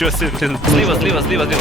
Що си, блін? Зліва, зліва, зліва, зліва.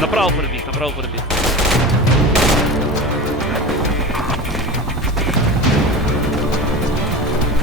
Направо перебіг, направо перебіг.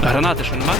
Гранати що нема?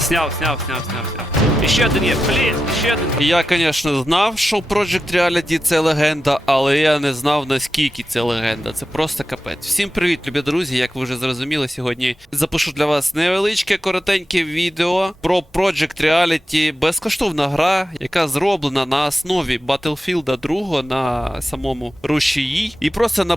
Сняв, сняв, сняв, сняв, сняв. І ще один є, блін, ще один. Я, звісно, знав, що Project Reality це легенда, але я не знав наскільки це легенда. Це просто капець. Всім привіт, любі друзі. Як ви вже зрозуміли, сьогодні запишу для вас невеличке, коротеньке відео про Project Reality. Безкоштовна гра, яка зроблена на основі Battlefield 2 на самому рушії. І просто на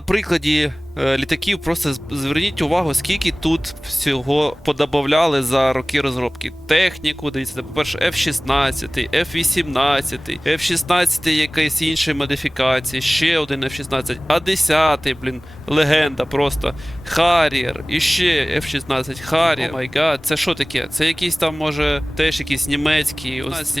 прикладі літаків, просто зверніть увагу, скільки тут всього подобавляли за роки розробки. Техніку, дивіться, по-перше, F-16, F-18, F-16 якоїсь іншої модифікації, ще один F-16, А-10, блін, легенда просто. Харrier, і ще F-16, Harrier. О гад, це що таке? Це якийсь там, може, теж якийсь німецький, ось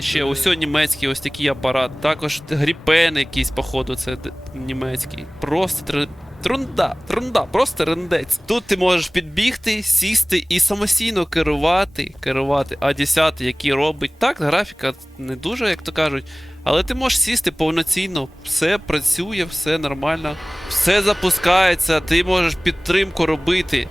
ще ось німецький, ось такий апарат. Також гріпен якийсь, походу, це німецький. Просто Трунда, трунда, просто рендець. Тут ти можеш підбігти, сісти і самостійно керувати, керувати А10, який робить. Так, графіка не дуже, як то кажуть. Але ти можеш сісти повноцінно, все працює, все нормально, все запускається, ти можеш підтримку робити.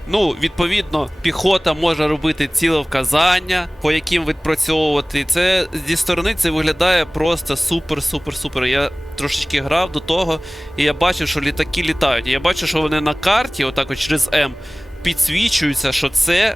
Ну, відповідно, піхота може робити ціле вказання, по яким відпрацьовувати. Це зі сторони це виглядає просто супер, супер, супер. Я трошечки грав до того, і я бачив, що літаки літають. І я бачу, що вони на карті, отак от через М, підсвічуються, що це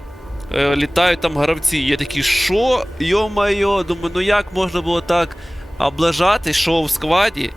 е, літають там гравці. Я такий, що? Йо-майо, думаю, ну як можна було так облажати, що в складі?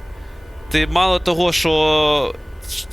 Ти мало того, що.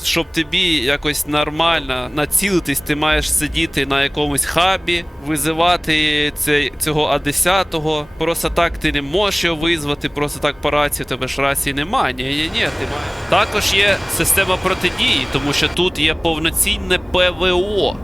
Щоб тобі якось нормально націлитись, ти маєш сидіти на якомусь хабі, визивати це, цього А10. Просто так ти не можеш його визвати, просто так по рації, тебе ж рації немає. Ні, ні, ні, ти маєш. Також є система протидії, тому що тут є повноцінне ПВО.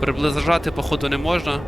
Приближати, походу, не можна.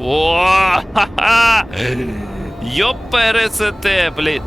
О, ха-ха! Йопересете, блін.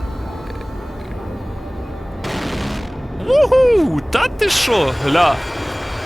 Уху! Та ти що, гля.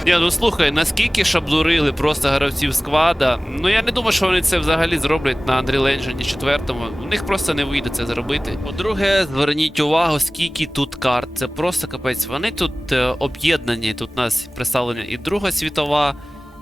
Ні, ну слухай, наскільки шаблурили просто гравців сквада. Ну я не думаю, що вони це взагалі зроблять на Unreal Engine 4. У них просто не вийде це зробити. По-друге, зверніть увагу, скільки тут карт. Це просто капець. Вони тут е, об'єднані. Тут у нас представлення і Друга світова,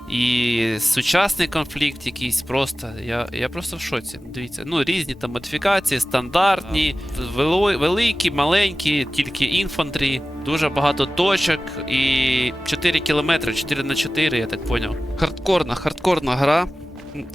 і сучасний конфлікт якийсь просто. Я, я просто в шоці. Дивіться, ну різні там модифікації, стандартні, вело- великі, маленькі, тільки інфантрі, дуже багато точок і 4 кілометри, 4 на 4, я так поняв. Хардкорна, хардкорна гра.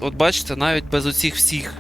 От бачите, навіть без оцих всіх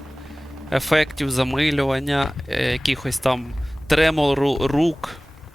ефектів замилювання, е, якихось там тремору рук.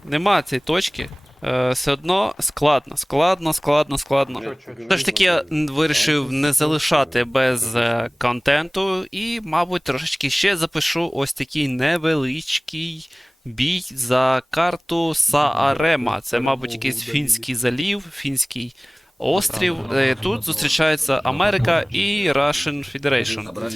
Нема цієї точки. Е, все одно складно, складно, складно, складно. Все ж таки, я вирішив не залишати без е, контенту, і, мабуть, трошечки ще запишу ось такий невеличкий бій за карту Саарема. Це, мабуть, якийсь фінський залів, фінський острів. Е, Тут зустрічаються Америка і Russian Federation.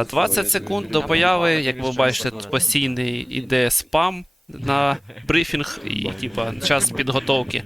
Е, 20 секунд до появи, як ви бачите, тут постійний іде спам на брифінг і типа час підготовки.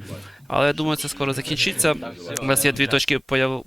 Але я думаю, це скоро закінчиться. У нас є дві точки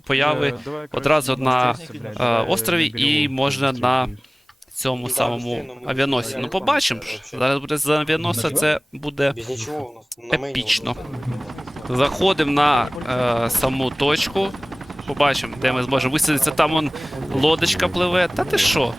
появи одразу на е, острові і можна на цьому самому авіаносі. Ну, побачимо. Зараз буде з авіаноса, це буде епічно. Заходимо на е, саму точку. Побачимо, де ми зможемо висадитися. Там он лодочка пливе. Та ти що?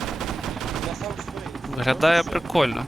Виглядає прикольно.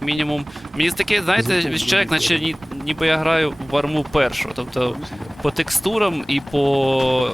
Мінімум. Мені таке, знаєте, відчуття, як наче ні, ніби я граю в арму першу. Тобто по текстурам і по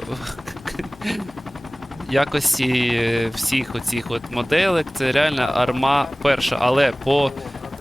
якості всіх оцих от моделек це реально арма перша, але по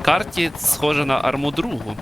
карті схоже на арму другу.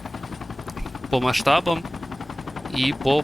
По масштабам і по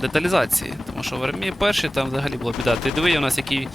деталізації. Тому що в армії першій там взагалі була біда. Ти диви, у нас який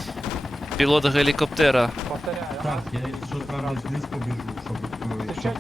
пілот гелікоптера Так, я що правда побіжу, щоб е,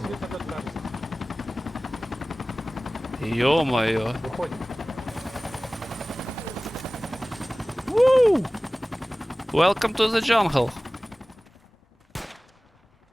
щоб- Ё-моё. Welcome to the jungle.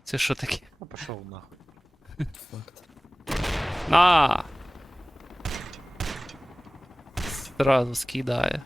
Це що таке? Пошел нахуй. На! Сразу скидає.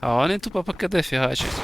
А вони тупо по КД фігачать.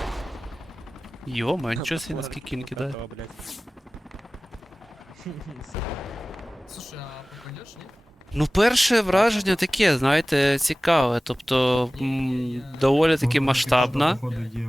Йома, нічого собі наскільки він кидає. Слушай, а попадеш, ні? Ну, перше враження таке, знаєте, цікаве. Тобто м, доволі таки масштабна.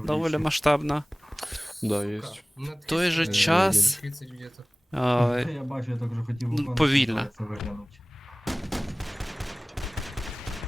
Доволі масштабна. Да, есть. На В той же 30, час 30 где-то. а, Я бачу, я так хотів ну, повільно. це.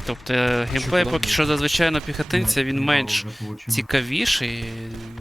Тобто е, геймплей Шоколадний. поки що зазвичай на піхотинця він Ну, менш вже получив. цікавіший,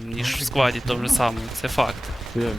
ніж в складі того ж самого. Це факт. Я мимо.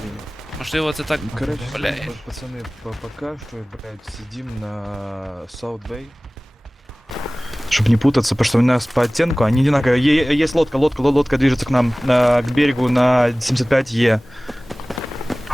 Можливо, це так. Короче, Бля. па- пацаны, по- пока что, блядь, сидим на South Bay. Чтобы не путаться, потому что у нас по оттенку они одинаковые. Е- е- есть лодка, лодка, ло- лодка движется к нам, на, к берегу на 75Е.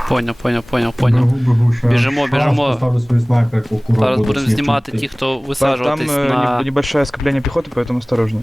Поняв, поняв, поняв, поняв. Бегу, бегу, ще Біжимо, раз біжимо. Поставлю свою снайперку, курва, Зараз буду будемо світити. знімати ті, хто Там висаджуватись э, на. не- небольшое скопление пехоты, поэтому осторожно.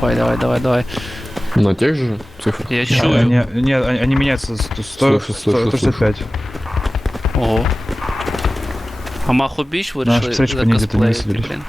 Давай, давай, давай, давай. На тех же цифрах? Я А, чую. Они, не, они, они меняются. сто- сто- Слышу, сто- слышу, 165. Ого. А Маху біч вирішили встречу понедельник закосплеїти, висадились. блін.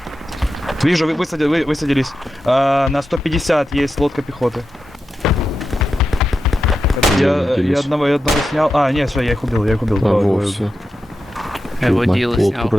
Вижу, вы, высади- вы- высадились. А, на 150 есть лодка пехоты. Я, я одного, я одного снял. А, нет, все, я их убил, я их убил. А, Два, во, двое. все. Я воділи Лодку сняв.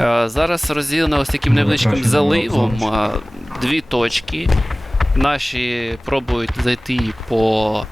Е, Зараз розділено ось таким Ну, невеличким краще заливом. е, Дві точки. Наші пробують зайти по,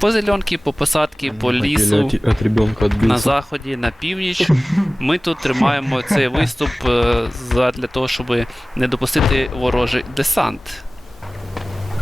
по зеленки, по посадки, по лісу. от, от ребенка На отбился. заході, на північ. Ми тут тримаємо цей виступ е, задля того, щоб не допустити ворожий десант.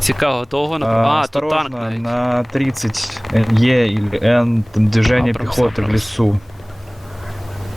Цікаво, довго на А, А, тут танк осторожно, навіть. на 30 Е или Н там движение Абрамс, пехоты в Абрамс. лесу.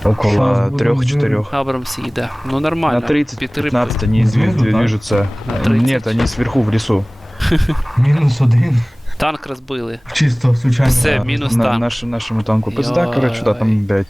Около Щас буду 3-4. Абрамс їде. Ну нормально. На 30, підтримую. 15 они Снизу, дви- да? движутся. На 30. Нет, они сверху в лесу. Мінус один. Танк розбили. Чисто, случайно. Все, А, мінус на- танк. наш- нашему танку. Пизда, короче, да, Йой. там, блядь.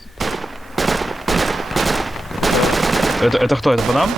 Это, это кто? Это по нам?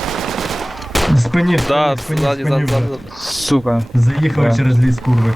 В спині, в Да, спині, в ззаді, спині, в ззаді, спині ззаді. вже. Сука. Заїхав Да. через ліс, курви.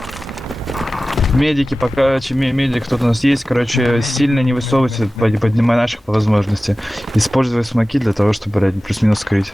Медики, пока короче, ме- медик кто-то у нас есть, короче, сильно не высовывайся, под- поднимай наших по возможности. Используй смоки для того, чтобы, блядь, плюс-минус скрыть.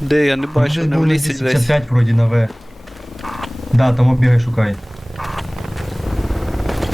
Де я не бачу, Десь не був в на лісі десь. 85 вроді на В. Да, там обігай шукай.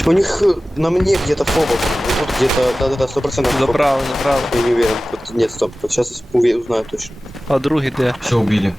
У них э, на мне где-то фоба. Вот Тут где-то, да-да-да, сто процентов. фоба. Заправо, заправо. Я не уверен. Вот, нет, стоп. Вот сейчас узнаю точно. А другий де? Все убили.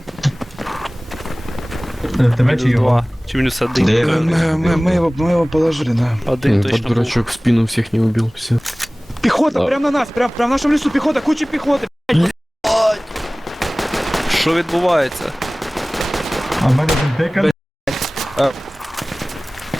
Е, Тебе Мінус чи його? два. Чи мінус один? Да я- Мы, мы- мы его, мы его положили, да. Один Этот точно був. дурачок в спину всех не убил. Все. Пехота, Да. прям на нас, прям, прям в нашем лесу, пехота, куча пехоты. Що відбувається? А в мене один тикан.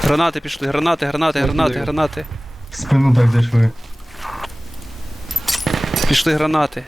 Гранати пішли, гранати, гранати, гранати, гранати. В спину так зайшли. Пішли гранати.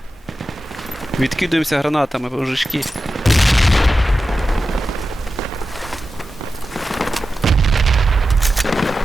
Відкидуємося гранатами, божечки.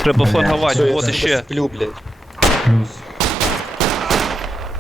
Треба флангувати, Всё, я от сука, іще. сплю, блядь. Плюс.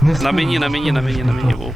Не На спину, мені, на мені, на мені, на мені був.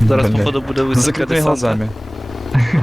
Зараз, Блядь. походу, буде С висадка закрытыми десанта. глазами.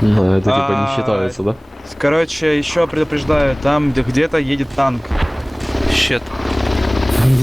Ну, это типа А, не считается, да? Короче, еще предупреждаю, там где- где-то едет танк. Щет,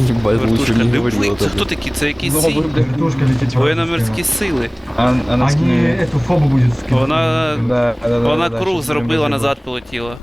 Ебать, лучше вертушка, не дивись. говорил Це это. хто такі? Це якісь Ну, ці ви, блядь, Вертушка летить в воєнно-морські сили. А, а нас Они не- эту фобу будут скидывать. Вона, Да, да, да, вона да, круг щас будем зробила, разъебать. назад полетіла.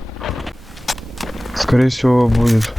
Скорее всего, будет.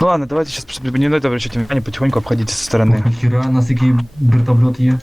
Ну ладно, давайте сейчас не на это обращать внимание, потихоньку обходите со стороны. Хіра, нас який вертольот є.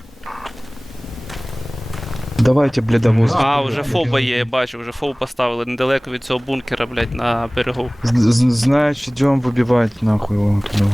Давайте, бледовоз. А, так, вже так, фоба так. є, я бачу, вже фобу поставили недалеко від цього бункера, блядь, на берегу. З- з- Значит, идем выбивать нахуй его туда.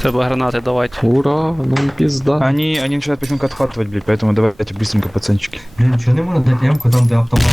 Треба гранати давати. Ура, нам пизда. Они, они начинают потихоньку отхватывать, блядь, поэтому давайте быстренько, пацанчики. Блін, чого не можна дати ямку там, де автомат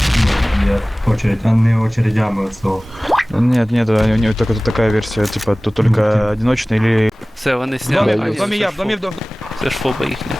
є очередь, а не очередями оцього. Нет, нет, у них только тут такая версия, типа, тут только Ну, ты- одиночный или... Все, вони В сняли. доме, А, в ні, доме це я, ж в доме, фоба. в доме. Це ж фоба їхня.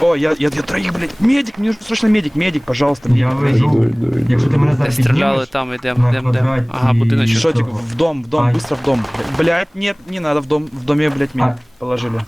О, я, я, я троих, блядь. Медик, мне нужен срочно медик, медик, пожалуйста. Я медик. вижу. Дай, дай, Якщо ти мене Де зараз стріляли піднімеш, там, ідем, на ідем, ідем. квадраті Ага, будиночок. Шотик, Что? в дом, в дом, Ай. быстро в дом. Блядь, нет, не надо в дом, в доме, блядь, меня положили.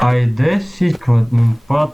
ай 10, кваднумпад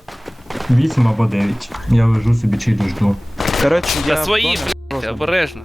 8 або 9. Я лежу собі чийду жду. Короче, я... Та в свої, доме блядь, просто. обережно.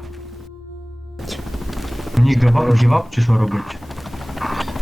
Мені гава- гівап чи що робить?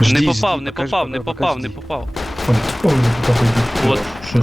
Жди, Не жди, попав, не покажи, попав, не пока- попав, пока не жди. попав. Такой- От, що?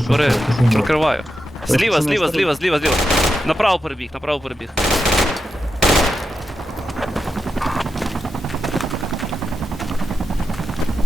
прикриваю. Зліва, зліва, зліва, зліва, зліва. Направо перебіг, направо перебіг.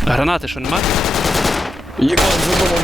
Гранати що нема? Ебать, задумал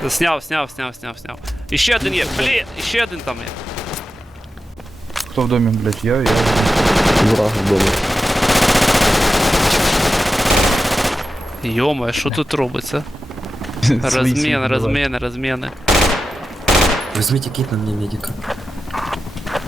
блок. Сняв, сняв, сняв, сняв, сняв. І ще один є, блін, і ще один там є. Кто в доме, блядь? Я, я. Враг вдома. Йома, що тут робиться? Свои Розміни, сильно розміни, розміни. Возьмите кит на мне медика.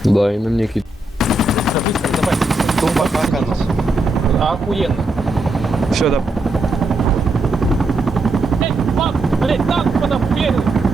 Да, і на мені кіт. Охуенно. Все, да.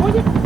Осторожно.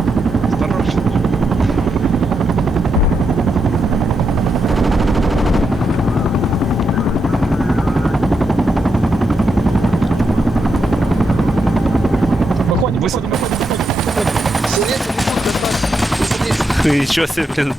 Нічого собі, блін.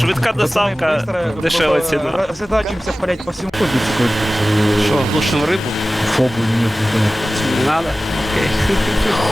Швидка доставка, дешева ціна. Разотачиваемся, блядь, по всему кубику. Що, глушимо рибу? Фобу нет. Не надо? Окей.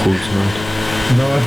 Хуй знает. Давай.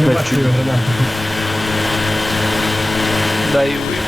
Не бачу його гранату. Дай вибір.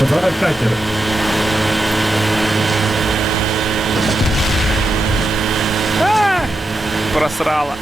Давай катер. Просрала.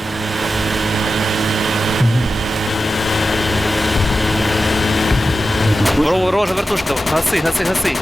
Ро- Рожа вертушка, гаси, гаси, гаси.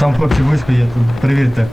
Там хлопці близько є, тут перевірте.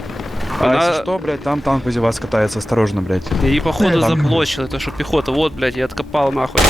А Она- если что, блядь, там танк возле вас катается, осторожно, блядь. Її походу Там. заблочили, то що піхота, вот, блядь, я откопал нахуй.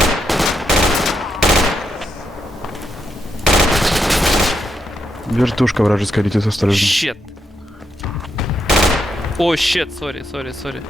Вертушка вражеская летит, осторожно. Щет. О, щет, сорі, сорі, сорі.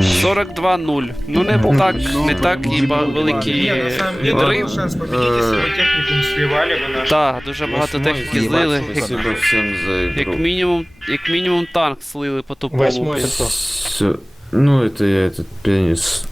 42-0. Ну не так, не так і ба- великий Не, на самом деле, відрив. был шанс победить, если бы техникум сливали бы наш. Так, дуже багато техніки злили. Як, Спасибо всем за як игру. мінімум, як мінімум танк слили по ту полу. Всё. Ну, это я этот пианист